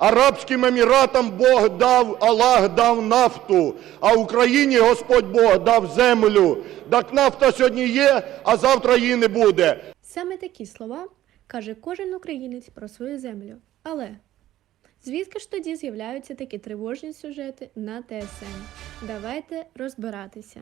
Арабським Еміратам Бог дав, Аллах дав нафту, а Україні Господь Бог дав землю. Так нафта сьогодні є, а завтра її не буде. Саме такі слова каже кожен українець про свою землю. Але звідки ж тоді з'являються такі тривожні сюжети на ТСН? Давайте розбиратися.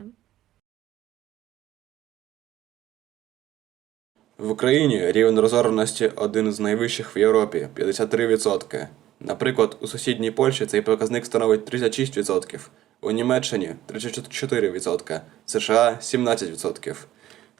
В Україні рівень розорваності один з найвищих в Європі 53%. Наприклад, у сусідній Польщі цей показник становить 36%, у Німеччині 34%, США 17%.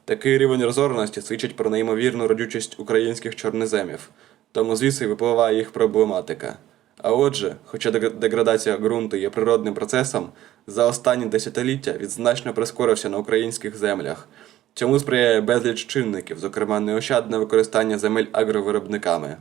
Такий рівень розорваності свідчить про неймовірну родючість українських чорноземів, тому звідси випливає їх проблематика. А отже, хоча деградація ґрунту є природним процесом, за останні десятиліття він значно прискорився на українських землях. Цьому сприяє безліч чинників, зокрема неощадне використання земель агровиробниками.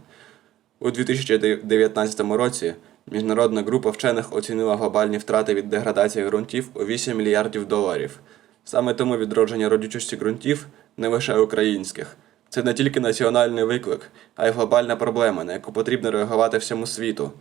У 2019 році міжнародна група вчених оцінила глобальні втрати від деградації ґрунтів у 8 мільярдів доларів. Саме тому відродження родючості ґрунтів не лише українських. Це не тільки національний виклик, а й глобальна проблема, на яку потрібно реагувати всьому світу.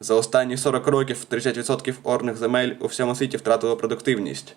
За останні 40 років 30% орних земель у всьому світі втратило продуктивність.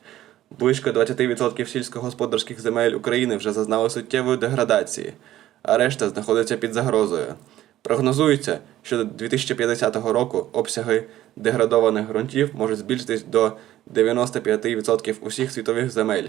Близько 20% сільськогосподарських земель України вже зазнали суттєвої деградації, а решта знаходиться під загрозою. Прогнозується, що до 2050 року обсяги деградованих ґрунтів можуть збільшитись до 95% усіх світових земель.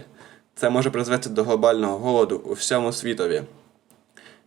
Це може призвести до глобального голоду у всьому світові.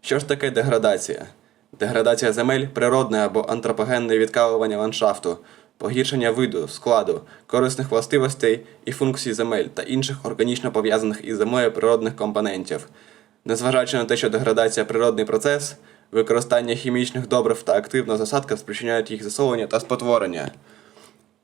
Що ж таке деградація? Деградація земель природне або антропогенне відкалування ландшафту, погіршення виду, складу, корисних властивостей і функцій земель та інших органічно пов'язаних із землею природних компонентів. Незважаючи на те, що деградація природний процес, використання хімічних добрив та активна засадка спричиняють їх засолення та спотворення.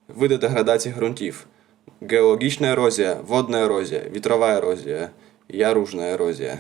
Види деградації ґрунтів: геологічна ерозія, водна ерозія, вітрова ерозія, яружна ерозія.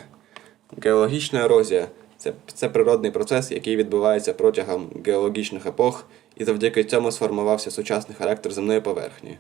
Геологічна ерозія це, це природний процес, який відбувається протягом геологічних епох, і завдяки цьому сформувався сучасний характер земної поверхні.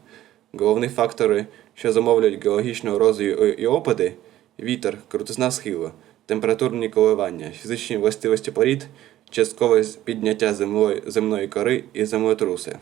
Головні фактори, що замовлюють геологічну ерозію і опади вітер, крутизна схилу, температурні коливання, фізичні властивості порід, часткове підняття землої, земної кори і землетруси.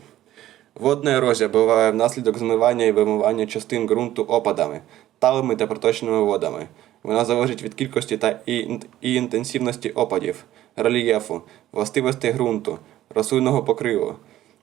Водна ерозія буває внаслідок змивання і вимивання частин ґрунту опадами, талими та проточними водами. Вона залежить від кількості та і, інтенсивності опадів, рельєфу, властивостей ґрунту, рослинного покриву.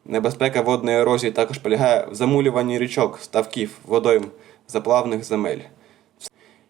Небезпека водної ерозії також полягає в замулюванні річок, ставків, водойм, заплавних земель.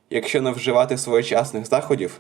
Якщо не вживати своєчасних заходів,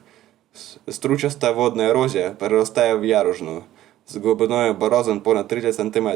стручаста водна ерозія переростає в яружну з глибиною борозин понад 30 см.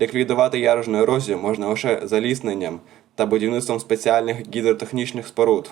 Ліквідувати яружну ерозію можна лише залісненням та будівництвом спеціальних гідротехнічних споруд.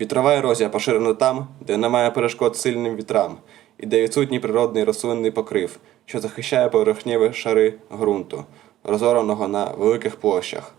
Вітрова ерозія поширена там, де немає перешкод сильним вітрам і де відсутній природний рослинний покрив, що захищає поверхневі шари ґрунту, розореного на великих площах.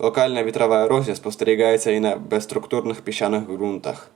Локальна вітрова ерозія спостерігається і на безструктурних піщаних ґрунтах.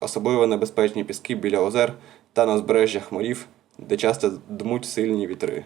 Особливо небезпечні піски біля озер та на узбережжях морів, де часто дмуть сильні вітри.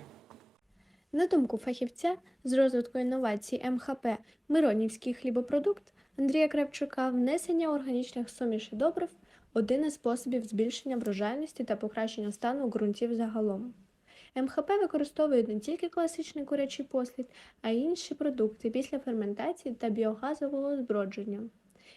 На думку фахівця з розвитку інновацій МХП Миронівський хлібопродукт Андрія Кравчука, внесення органічних сумішей добрив один із способів збільшення врожайності та покращення стану ґрунтів загалом. МХП використовує не тільки класичний курячий послід, а й інші продукти після ферментації та біогазового збродження.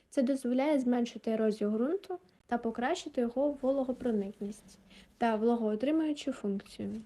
Це дозволяє зменшити ерозію ґрунту та покращити його вологопроникність та вологоотримуючу функцію.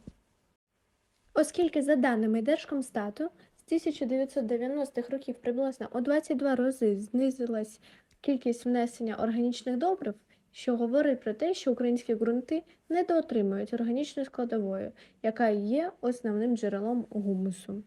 Оскільки, за даними Держкомстату, з 1990-х років приблизно у 22 рази знизилась кількість внесення органічних добрив, що говорить про те, що українські ґрунти недоотримують органічної складової, яка є основним джерелом гумусу.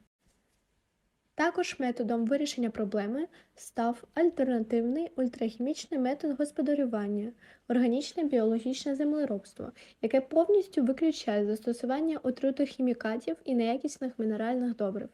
Також методом вирішення проблеми став альтернативний ультрахімічний метод господарювання, органічне біологічне землеробство, яке повністю виключає застосування отрутохімікатів і неякісних мінеральних добрив.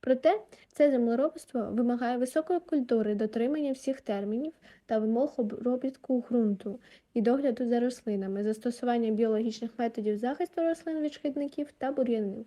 Проте це землеробство вимагає високої культури дотримання всіх термінів та вимог обробітку ґрунту і догляду за рослинами, застосування біологічних методів захисту рослин від шкідників та бур'янів.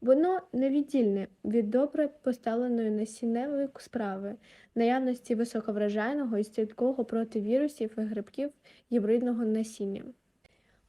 Воно невіддільне від добре поставленої насінневої справи, наявності високовражайного і стійкого проти вірусів і грибків гібридного насіння.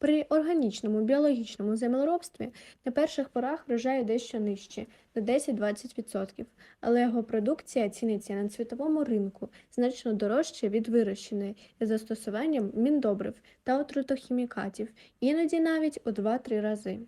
При органічному біологічному землеробстві на перших порах врожай дещо нижче на 10-20%, але його продукція ціниться на світовому ринку значно дорожче від вирощеної із застосуванням міндобрив та отрутохімікатів, іноді навіть у 2-3 рази.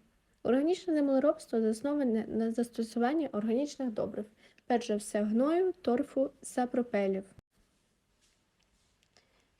Органічне землеробство засноване на застосуванні органічних добрив, перш за все гною, торфу, сапропелів.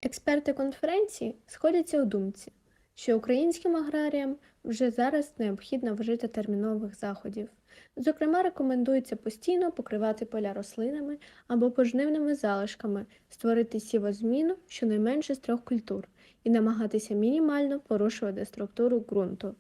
Експерти конференції сходяться у думці, що українським аграріям вже зараз необхідно вжити термінових заходів. Зокрема, рекомендується постійно покривати поля рослинами або пожнивними залишками, створити сівозміну щонайменше з трьох культур і намагатися мінімально порушувати структуру ґрунту.